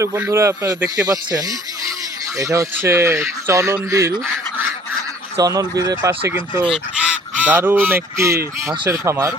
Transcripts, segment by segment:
দর্শক বন্ধুরা, আপনারা দেখতে পাচ্ছেন, এটা হচ্ছে চলন বিল। চনল বিলের পাশে কিন্তু দারুণ একটি হাঁসের খামার।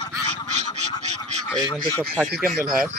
এই কিন্তু সব থাকি ক্যাম্বেল হাঁস।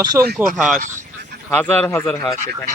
অসংখ্য হাঁস, হাজার হাজার হাঁস এখানে।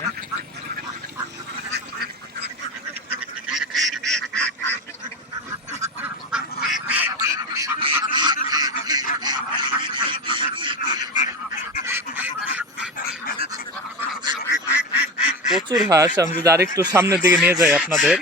প্রচুর হাঁস, আমি যদি আরেকটু সামনের দিকে নিয়ে যাই আপনাদের।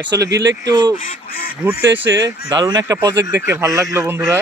আসলে বিলে একটু ঘুরতে এসে দারুণ একটা প্রজেক্ট দেখে ভালো লাগল বন্ধুরা।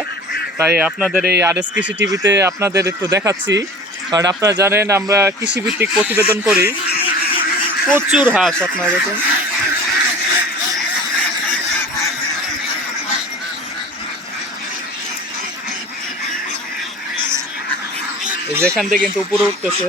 তাই আপনাদের এই আর এস কৃষি টিভিতে আপনাদের একটু দেখাচ্ছি। কারণ আপনারা জানেন, আমরা কৃষিভিত্তিক প্রতিবেদন করি। প্রচুর হাঁস আপনারা দেখুন। এই যে থেকে কিন্তু উপরে উঠতেছে।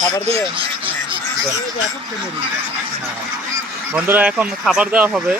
খাবার দেবেন? হ্যাঁ। বন্ধুরা এখন খাবার দেওয়া হবে।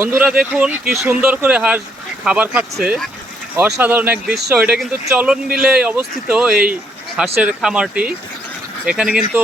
বন্ধুরা দেখুন কি সুন্দর করে হাঁস খাবার খাচ্ছে। অসাধারণ এক দৃশ্য। এটা কিন্তু চলন বিলে অবস্থিত এই হাঁসের খামারটি। এখানে কিন্তু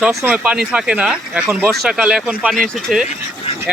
সবসময় পানি থাকে না। এখন বর্ষাকালে এখন পানি এসেছে।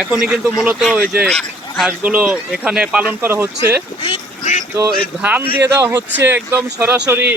এখনই কিন্তু মূলত ওই যে হাঁসগুলো এখানে পালন করা হচ্ছে। তো ধান দিয়ে দেওয়া হচ্ছে একদম সরাসরি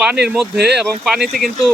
পানির মধ্যে এবং পানিতে কিন্তু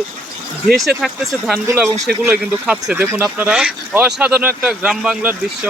ভেসে থাকতেছে ধানগুলো এবং সেগুলো কিন্তু খাচ্ছে। দেখুন আপনারা, অসাধারণ একটা গ্রাম বাংলার দৃশ্য।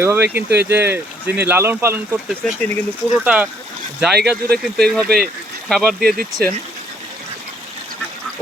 এভাবে কিন্তু এই যে যিনি লালন পালন করতেছেন, তিনি কিন্তু পুরোটা জায়গা জুড়ে কিন্তু এইভাবে খাবার দিয়ে দিচ্ছেন।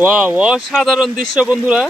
ওয়া অসাধারণ দৃশ্য বন্ধুরা।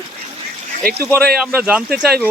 একটু পরে আমরা জানতে চাইব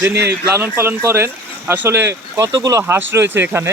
যিনি লালন পালন করেন, আসলে কতগুলো হাঁস রয়েছে এখানে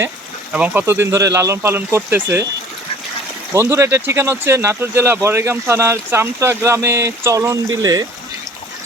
এবং কতদিন ধরে লালন পালন করতেছে। বন্ধুরা, এটা ঠিকানা হচ্ছে নাটোর জেলা বড়েগ্রাম থানার চামটা গ্রামে চলন বিলে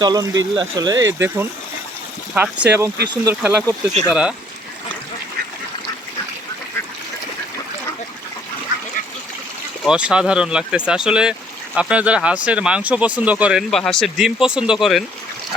চলন বিল আসলে দেখুন। খাচ্ছে এবং কি সুন্দর খেলা করতেছে তারা। অসাধারণ লাগতেছে। আসলে আপনারা যারা হাঁসের মাংস পছন্দ করেন বা হাঁসের ডিম পছন্দ করেন,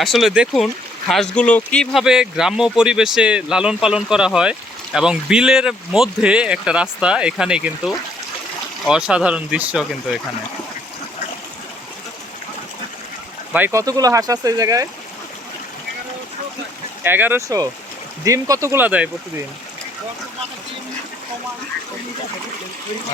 আসলে দেখুন হাঁসগুলো কীভাবে গ্রাম্য পরিবেশে লালন পালন করা হয় এবং বিলের মধ্যে একটা রাস্তা, এখানে কিন্তু অসাধারণ দৃশ্য কিন্তু এখানে। ভাই, কতগুলো হাঁস আছে এই জায়গায়? এগারোশো। ডিম কতগুলো দেয় প্রতিদিন?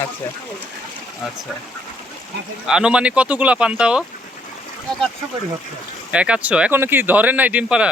আচ্ছা আচ্ছা। আনুমানিক কতগুলা পান তাও? একাশো করে এক আধশো এখনও কি ধরেন নাই ডিম পাড়া?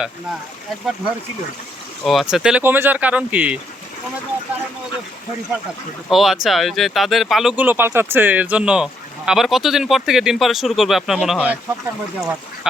একবার ধরেছিল। ও আচ্ছা তাহলে কমে যাওয়ার কারণ কি? ও আচ্ছা ওই যে তাদের পালকগুলো পাল্টাচ্ছে এর জন্য। আবার কতদিন পর থেকে ডিম পাড়া শুরু করবে আপনার মনে হয়?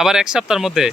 আবার এক সপ্তাহের মধ্যে?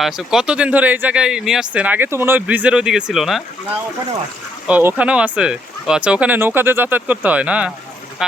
আচ্ছা কতদিন ধরে এই জায়গায় নিয়ে আসছেন? আগে তো মনে হয় ব্রিজের ওইদিকে ছিল না? না ওখানেও আছে। ও ওখানেও আছে? ও আচ্ছা ওখানে নৌকাতে যাতায়াত করতে হয় না?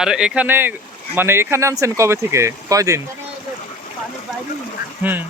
আর এখানে মানে এখানে আনছেন কবে থেকে? কয়দিন? হুম।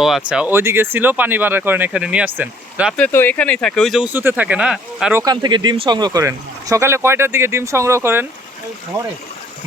ও আচ্ছা ওইদিকে ছিল পানি বাড়ার করেন এখানে নিয়ে আসছেন। রাতে তো এখানেই থাকে ওই যে উঁচুতে থাকে না? আর ওখান থেকে ডিম সংগ্রহ করেন। সকালে কয়টার দিকে ডিম সংগ্রহ করেন?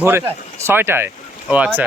ভোরে। ছয়টায়। ও আচ্ছা।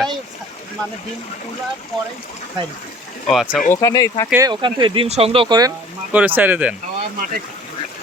মানে দিন তোলার পরেই খাই। ও আচ্ছা ওখানেই থাকে ওখান থেকে ডিম সংগ্রহ করেন করে ছেড়ে দেন।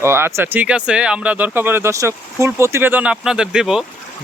ও আচ্ছা ঠিক আছে আমরা দরকার দর্শক ফুল প্রতিবেদন আপনাদের দেব।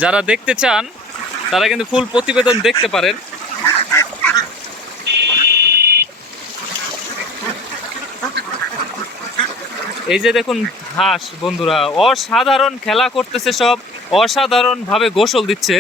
যারা দেখতে চান তারা কিন্তু ফুল প্রতিবেদন দেখতে পারেন। এই যে দেখুন হাঁস বন্ধুরা অসাধারণ খেলা করতেছে সব অসাধারণভাবে গোসল দিচ্ছে।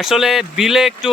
আসলে বিলে একটু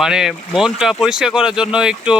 মানে মনটা পরিষ্কার করার জন্য একটু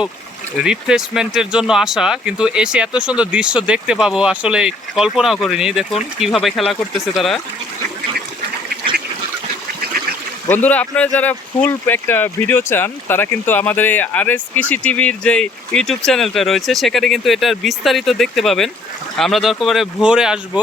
রিফ্রেশমেন্টের জন্য আসা, কিন্তু এসে এত সুন্দর দৃশ্য দেখতে পাবো, আসলে কল্পনাও করিনি। দেখুন, কীভাবে খেলা করতেছে তারা। বন্ধুরা, আপনারা যারা ফুল একটা ভিডিও চান, তারা কিন্তু আমাদের এই আর এস কৃষি টিভির যে ইউটিউব চ্যানেলটা রয়েছে, সেখানে কিন্তু এটার বিস্তারিত দেখতে পাবেন। আমরা দরকারে ভোরে আসব,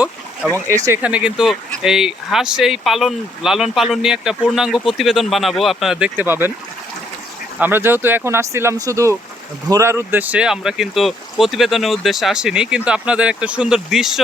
এবং এসে এখানে কিন্তু এই হাঁস, এই পালন লালন পালন নিয়ে একটা পূর্ণাঙ্গ প্রতিবেদন বানাবো, আপনারা দেখতে পাবেন। আমরা যেহেতু এখন আসছিলাম শুধু ঘোরার উদ্দেশ্যে, আমরা কিন্তু প্রতিবেদনের উদ্দেশ্যে আসিনি, কিন্তু আপনাদের একটা সুন্দর দৃশ্য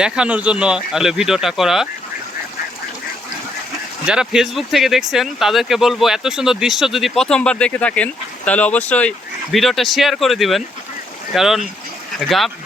দেখানোর জন্য আসলে ভিডিওটা করা। যারা ফেসবুক থেকে দেখছেন, তাদেরকে বলব এত সুন্দর দৃশ্য যদি প্রথমবার দেখে থাকেন, তাহলে অবশ্যই ভিডিওটা শেয়ার করে দিবেন। কারণ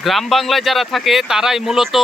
গ্রাম বাংলায় যারা থাকে, তারাই মূলত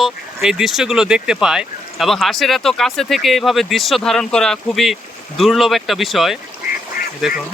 এই দৃশ্যগুলো দেখতে পায়। এবং হাঁসের এত কাছে থেকে এইভাবে দৃশ্য ধারণ করা খুবই দুর্লভ একটা বিষয়। দেখুন।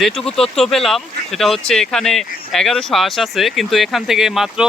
যেটুকু তথ্য পেলাম, সেটা হচ্ছে এখানে এগারোশো হাঁস আছে, কিন্তু এখান থেকে মাত্র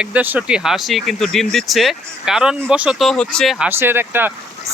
এক দেড়শোটি হাঁসই কিন্তু ডিম দিচ্ছে। কারণবশত হচ্ছে হাঁসের একটা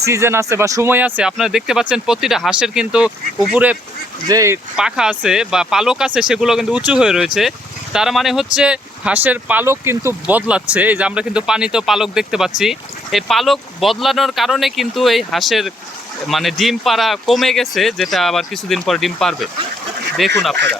সিজন আছে বা সময় আছে। আপনারা দেখতে পাচ্ছেন প্রতিটা হাঁসের কিন্তু উপরে যে পাখা আছে বা পালক আছে, সেগুলো কিন্তু উঁচু হয়ে রয়েছে। তার মানে হচ্ছে হাঁসের পালক কিন্তু বদলাচ্ছে। এই যে আমরা কিন্তু পানিতেও পালক দেখতে পাচ্ছি। এই পালক বদলানোর কারণে কিন্তু এই হাঁসের মানে ডিম পাড়া কমে গেছে, যেটা আবার কিছুদিন পর ডিম পারবে দেখুন আপনারা।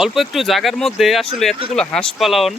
অল্প একটু জায়গার মধ্যে আসলে এতগুলো হাঁস পালন,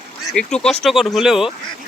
একটু কষ্টকর হলেও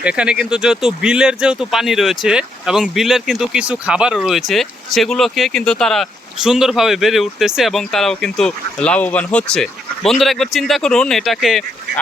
এখানে কিন্তু যেহেতু বিলের যেহেতু পানি রয়েছে এবং বিলের কিন্তু কিছু খাবারও রয়েছে, সেগুলোকে কিন্তু তারা সুন্দরভাবে বেড়ে উঠতেছে এবং তারাও কিন্তু লাভবান হচ্ছে। বন্ধুরা একবার চিন্তা করুন, এটাকে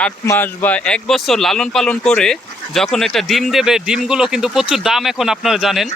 আট মাস বা এক বছর লালন পালন করে যখন এটা ডিম দেবে, ডিমগুলো কিন্তু প্রচুর দাম এখন আপনারা জানেন।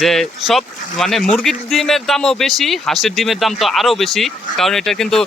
যে সব মানে মুরগির ডিমের দামও বেশি, হাঁসের ডিমের দাম তো আরও বেশি, কারণ এটা কিন্তু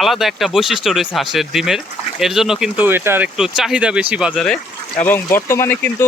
আলাদা একটা বৈশিষ্ট্য রয়েছে হাঁসের ডিমের। এর জন্য কিন্তু এটার একটু চাহিদা বেশি বাজারে, এবং বর্তমানে কিন্তু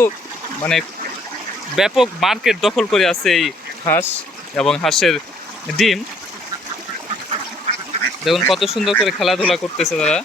মানে ব্যাপক মার্কেট দখল করে আছে এই হাঁস এবং হাঁসের ডিম। দেখুন কত সুন্দর করে খেলাধুলা করতেছে তারা।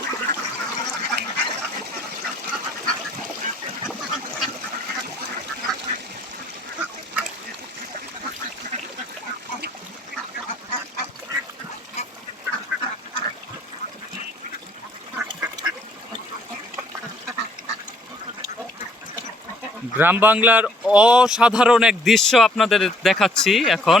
গ্রাম বাংলার অসাধারণ এক দৃশ্য আপনাদের দেখাচ্ছি এখন,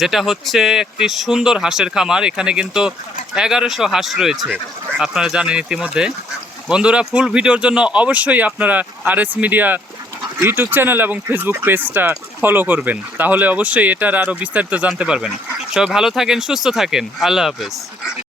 যেটা হচ্ছে একটি সুন্দর হাঁসের খামার। এখানে কিন্তু এগারোশো হাঁস রয়েছে, আপনারা জানেন ইতিমধ্যে। বন্ধুরা, ফুল ভিডিওর জন্য অবশ্যই আপনারা R S media YouTube channel এবং ফেসবুক পেজটা ফলো করবেন। তাহলে অবশ্যই এটার আরও বিস্তারিত জানতে পারবেন। সবাই ভালো থাকেন, সুস্থ থাকেন। আল্লাহ হাফেজ।